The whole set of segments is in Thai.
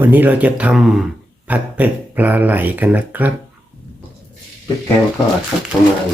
วันนี้เราจะทำผัดเผ็ดปลาไหลกันนะครับพริกแกงก็สักประมาณ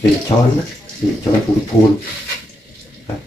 สี่ช้อนนะสี่ช้อนพูนๆครับ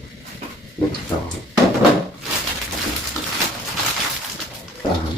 หนึ่งสองสาม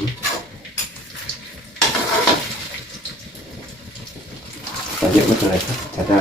ใส่เยอะไม่เป็นไรครับจะได้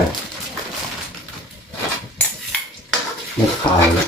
ไม่ขาวนะ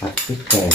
ผัดพริกแกง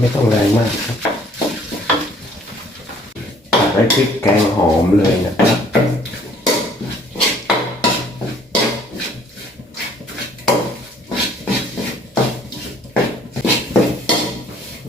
ไม่ต้องแรงมากครับใส่พริกแกงหอมเลยนะครับ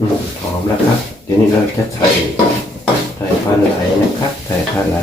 อืมหอมแล้วครับ เดี๋ยวนี้เราจะใส่ใส่ปลาไหลนะครับ ใส่ปลาไหล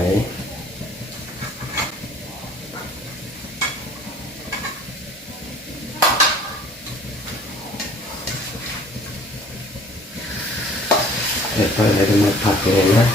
เดี๋ยวไปอะไรมาผัดเองนะ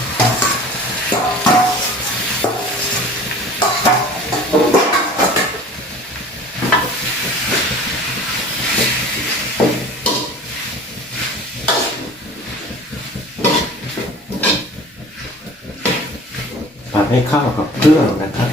ผัดให้เข้ากับเครื่องนะครับ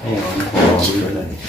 ให้หอมหอมๆเลย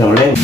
ตอนนี้เราเล่น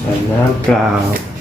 ใส่น้ำเปล่า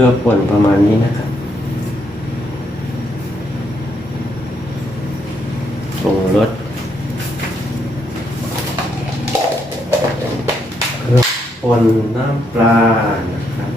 ลือป่นประมาณนี้นะครับปรุงรสเกลือป่นน้ำปลานะครับ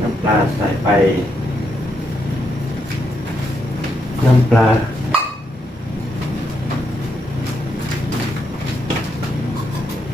น้ำปลาใส่ไป น้ำปลา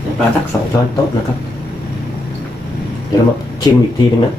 น้ำปลาสักสองช้อนโต๊ะนะครับ เดี๋ยวเรามาชิมอีกทีนึงนะ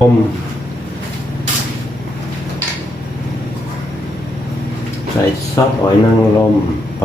อมใส่ซอสหอยนางรมไป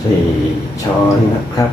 สี่ช้อนนะครับ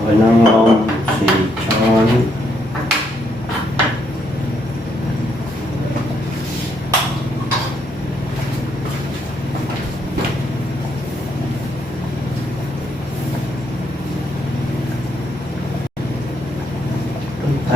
หอยนางรมสี่ช้อน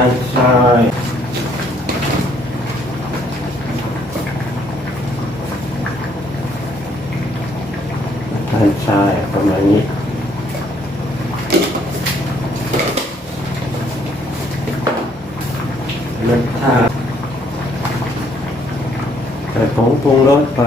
น้ำตาลทรายน้ำตาลทรายประมาณนี้น้ำตาลใส่ผงปรุงรสไป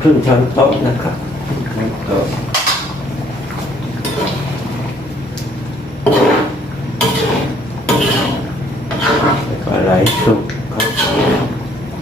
ครึ่งช้อนโต๊ะนะครับครึ่งช้อนโต๊ะแล้วก็ไหลสุกครับ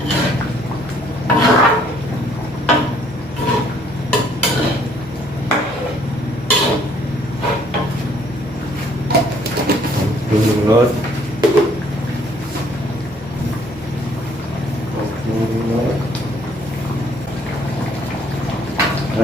ปรุงรส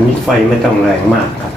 วันนี้ไฟไม่ต้องแรงมากครับ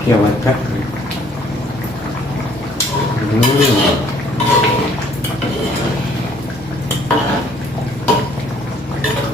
เกี่ยวไว้ครับอืม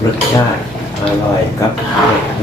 รสชาติอร่อยครับ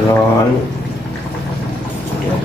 ร้อนเดี๋ยว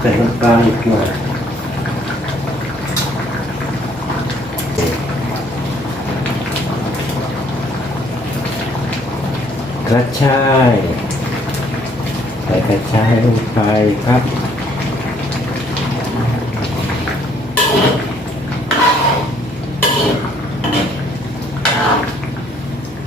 ใส่น้ำตาลอีกหน่อย กระชายใส่กระชายลงไปครับ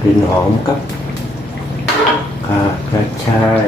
กลิ่นหอมครับกระชาย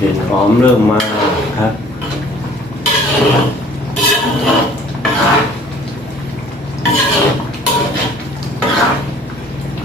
กลิ่นหอมเริ่มมาครับ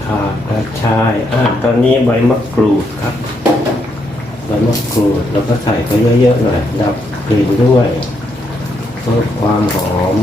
ข่ากระชายอ่าตอนนี้ใบมะกรูดครับ ใบมะกรูดแล้วก็ใส่ไปเยอะๆหน่อยดับกลิ่นด้วยเพิ่มความหอม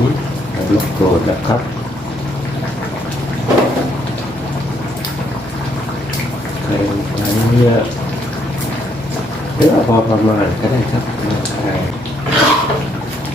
ใบมะกรูดนะครับใส่ไปเยอะ รืออพอประมาณก็ได้ครับใส่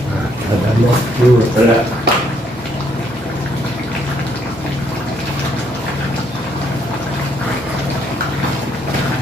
อ่าใบมะกรูดละ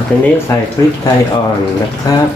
ทีนี้ใส่พริกไทยอ่อนนะครับ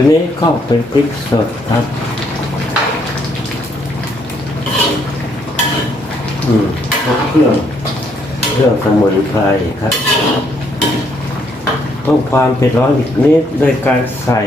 ทีนี้ก็เป็นพริกสดครับ อืมเครื่องเครื่องสมุนไพรครับเพิ่มความเผ็ดร้อนอีกนิดโดยการใส่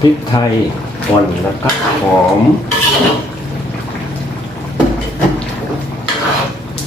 พริกไทยป่นนะครับหอม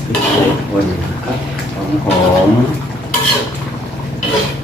พริกไทยป่นนะครับหอมหอม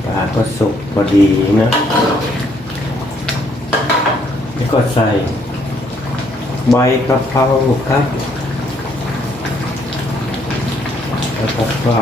ปลาก็สุกพอดีนะแล้วก็ใส่ใบกระเพราครับใบกะเพรา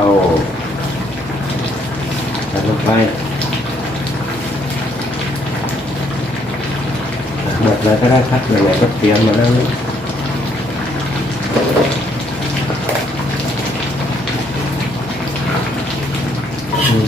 ใส่ลงไปแบบไหนก็ได้ครับอย่างไรก็เตรียมมาแล้วนี่อืม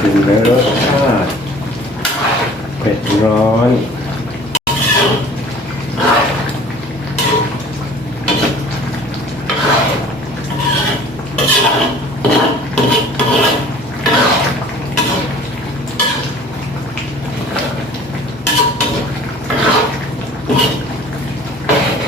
ถึงแล้วรสชาติเผ็ด ร้อน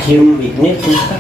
ชิมอีกนิดนึงค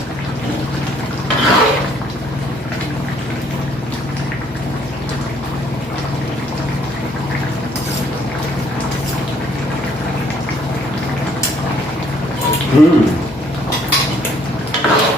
รับอืม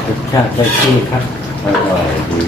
รสชาติได้ที่ครับอร่อยดี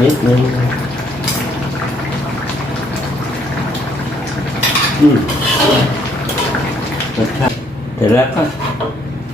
นิดนึงอืมรสชาติเสร็จแล้วก็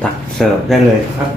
ตักเสิร์ฟได้เลยครับ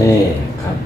นี่ครับ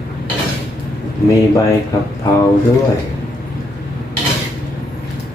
มี ใบกะเพราด้วย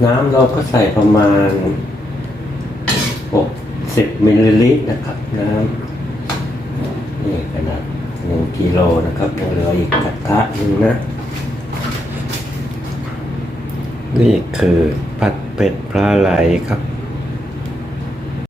น้ำเราก็ใส่ประมาณ 60มิลลิลิตรนะครับ น้ำนี่ขนาดหนึ่งกิโลนะครับยังเหลืออีกกระทะหนึ่งนะ นี่คือผัดเป็ดปลาไหลครับ